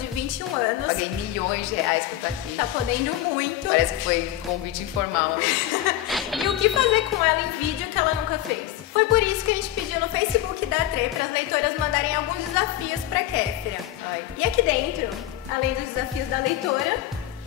21 anos. Paguei milhões de reais pra estar aqui. Tá podendo muito. Parece que foi um convite informal. e o que fazer com ela em vídeo que ela nunca fez? Foi por isso que a gente pediu no Facebook da Tre para as leitoras mandarem alguns desafios para Kéfera. Ai. E aqui dentro, além dos desafios da leitora,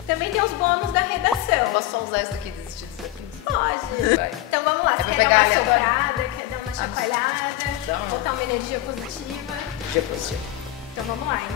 também tem os bônus da redação. Posso só usar isso aqui desistir desafio? Pode. Vai. Então vamos lá, É você quer pegar dar uma soprada, quer dar uma chacoalhada, Dá uma. botar uma energia positiva. Dia positivo. Então vamos lá, hein?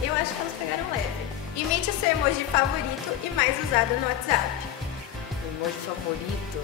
Eu acho que elas pegaram leve. Imite o seu emoji favorito e mais usado no WhatsApp. Emoji favorito.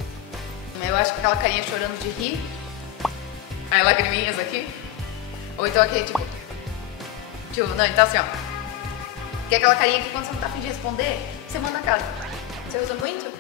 Eu acho que aquela carinha chorando de rir. Aí lagriminhas aqui. Ou então aquele tipo. Tipo, não, então assim, ó. Que é aquela carinha que quando você não tá afim de responder, você manda aquela. Você usa muito?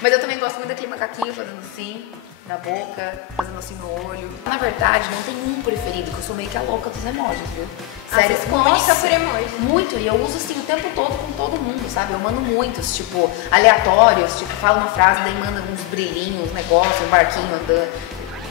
Mas eu também gosto muito daquele macaquinho fazendo assim, na boca, fazendo assim no olho. Na verdade, não tem um preferido, que eu sou meio que a louca dos emojis, viu? Ah, se comunica nossa, por emoji. Muito, e eu uso assim o tempo todo com todo mundo, sabe? Eu mando muitos, tipo, aleatórios, tipo, falo uma frase, daí manda uns brilhinhos, uns negócios, um barquinho andando.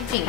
Enfim.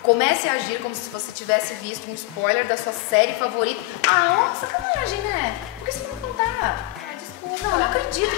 Comece a agir como se você tivesse visto um spoiler da sua série favorita. Ah, ó, sacanagem, né? Por que você não contar? Ah, desculpa. Não, eu não acredito.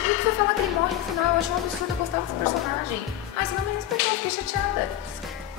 Final? Eu achei um absurdo, eu gostava desse personagem. Ai, você não me respeitou, fiquei chateada.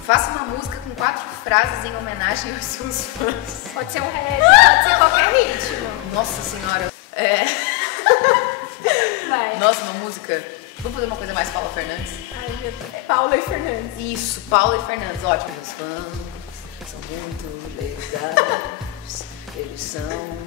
Faça uma música com quatro frases em homenagem aos seus fãs. Pode ser um rap, pode ser qualquer ritmo. Nossa senhora. É. Vai. Nossa, uma música. Vamos fazer uma coisa mais Paula Fernandes? Ai, meu Deus. Paula e Fernandes. Isso, Paula e Fernandes, ótimo. Meus fãs são muito legais. Eles são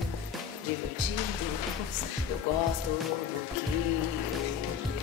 divertidos. Eu gosto do que me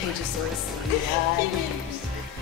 redes sociais.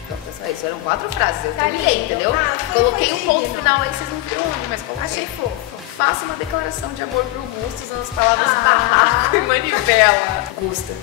Pronto, é só isso. Eram quatro frases. Eu Tá terminei, entendeu? Ah, foi- Coloquei foi um ponto final aí, vocês não viram onde, mas coloquei. Achei fofo. Faça uma declaração de amor pro Gusto usando as palavras Ah. barraco e manivela. Gusta,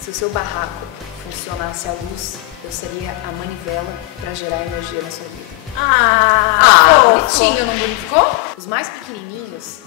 se o seu barraco funcionasse à luz, eu seria a manivela pra gerar energia na sua vida. Ah, Ah, bonitinho, não ficou? Os mais pequenininhos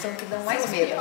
são que dão mais medo.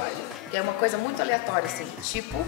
é uma coisa muito aleatória, assim, tipo,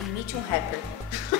imite um rapper.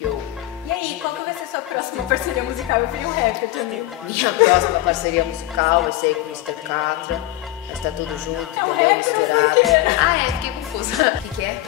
Eu, E aí, qual que vai ser sua próxima parceria musical? Eu vi um rapper também. minha próxima parceria musical vai ser com o Mr. Catra. Vai estar tudo junto, É um entendeu? rapper ou Misturado. Ah, é, fiquei confusa. O que, que é?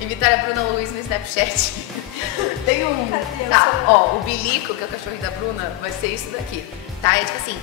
Imitar a Bruna Luiz no Snapchat. Tem um. Tá, ó, o Bilico, que é o cachorrinho da Bruna, vai ser isso daqui. Tá? É tipo assim.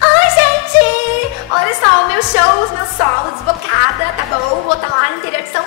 Oi, gente! Olha só, o meu show, os meus solos, desbocada, tá bom? Vou estar lá no interior de São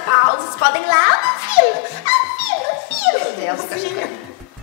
podem lá, meu filho! Filho, filho! Daí ela fica chocada.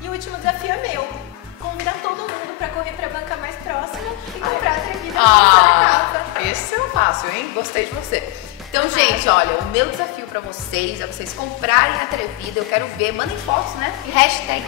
E o último desafio é meu. Convidar todo mundo pra correr pra banca mais próxima e comprar a atrevida Ah, na capa. esse é fácil, hein? Gostei de você. Então, gente, olha, o meu desafio pra vocês é vocês comprarem a Atrevida. Eu quero ver, mandem fotos, né? Hashtag.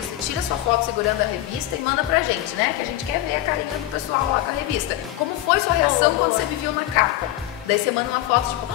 Você tira sua foto segurando a revista e manda pra gente, né? Que a gente quer ver a carinha do pessoal lá com a revista. Como foi sua reação quando você viu na capa? Daí você manda uma foto, tipo,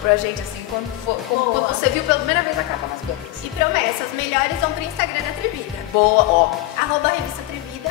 pra gente, assim, quando, for, como- quando você viu pela primeira vez a capa nas bancas. E promessas, melhores vão pro Instagram da Atrevida. Boa, ó. Arroba revista Atrevida.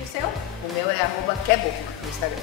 E o seu? O meu é arroba Quebook no Instagram.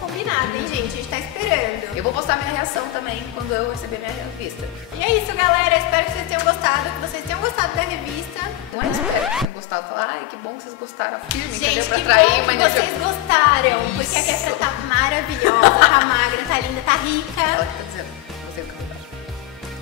Combinado, hein, gente? A gente tá esperando. Eu vou postar minha reação também quando eu receber minha revista. E é isso, galera. Espero que vocês tenham gostado, que vocês tenham gostado da revista. Não é espero que tenham gostado. Falar, ai, que bom que vocês gostaram. Firme, entendeu? Gente, Pra que atrair uma energia. vocês gostaram, porque a. Kefra tá maravilhosa, tá magra, tá linda, tá Ela rica. que tá dizendo. Gostei do cabelo.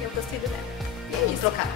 Eu gostei do dela. E é Vamos isso. trocar.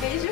Beijo.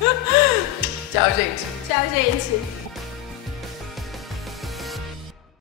Tchau, gente. Tchau, gente.